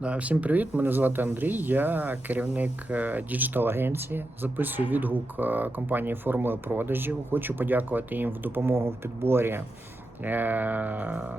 Всім привіт! Мене звати Андрій. Я керівник діджитал агенції. Записую відгук е, компанії Формули продажів. Хочу подякувати їм в допомогу в підборі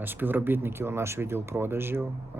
співробітників у наш відділ продажів. Е,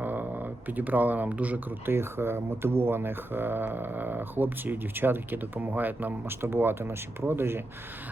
Підібрали нам дуже крутих, е, мотивованих е, хлопців і дівчат, які допомагають нам масштабувати наші продажі.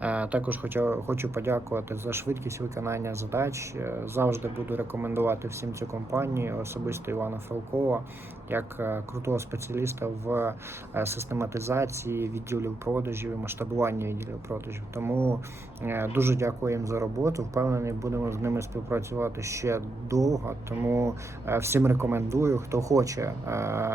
Е, Також хочу, подякувати за швидкість виконання задач. Е, Завжди буду рекомендувати всім цю компанію, особисто Івана Фролкова, як е, крутого спеціаліста в е, систематизації відділів продажів і масштабуванні відділів продажів. Тому е, дуже дякую їм за роботу. Впевнений, будемо з ними співпрацювати ще довго. Тому е, всім рекомендую, хто хоче е,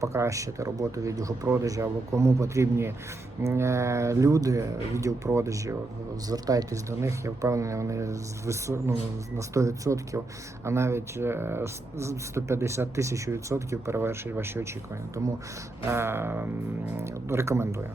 покращити роботу відділу продажів або кому потрібні е, люди відділ продажів. Звертайтесь до них. Я впевнений, вони з ну, на 100%, а навіть е, с- 150 тисяч відсотків перевершують ваші очікування. Тому рекомендую.